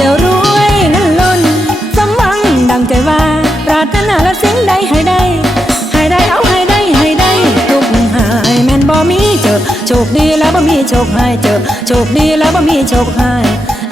จ้ารวยเงินล้นสมหวังดังใจว่าปรารถนาและสิ่งใดให้ได้ให้ได้เอาให้ได้ให้ได้ทุกหายแม่นบ่มีเจอโชคดีแล้วบ่มีโชคให้เจอโชคดีแล้วบ่มีโชคให้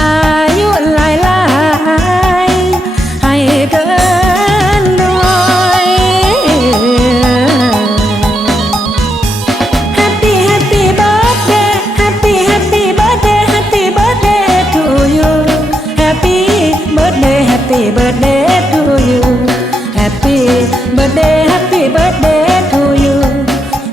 อาย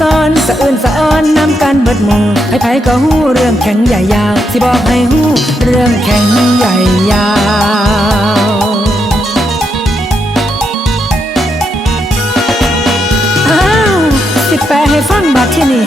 ซ้อนสะอื่นสะอ้อนนำกันเบิดหมู่ให้ไผก็ฮู้เรื่องแข็งใหญ่ยาวสิบอกให้ฮู้เรื่องแข็งใหญ่ยาวอ้าวสิแปลให้ฟังบัดที่นี่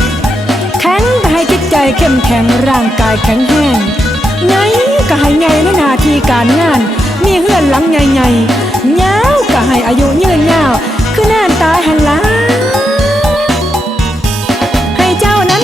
แข็งก็ให้จิตใจเข้มแข็งร่างกายแข็งแรงไงก็ให้ไงในหน้าที่การงาน มีเฮือนหลังใหญ่ๆยาก็ให้อายุยืน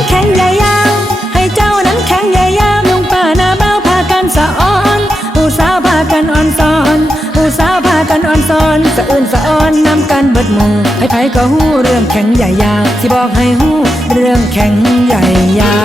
แข็งใหญ่ยาวให้เจ้านั้นแข็งใหญ่ยาวลุงป้านาเบ้าพากันสะอ่อนผู้สาวพากันอ่อนซอนผู้สาวพากันอ่อนซอนสะอื่นสะอ่อนนำกันเบิดมู่ไผไผก็หู้เรื่องแข็งใหญ่ยาวที่บอกให้หู้เรื่องแข็งใหญ่ยา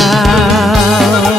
ว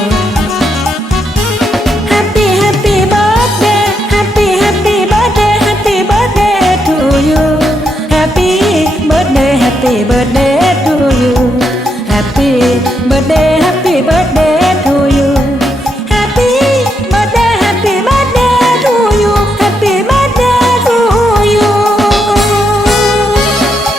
เบิร์ดเด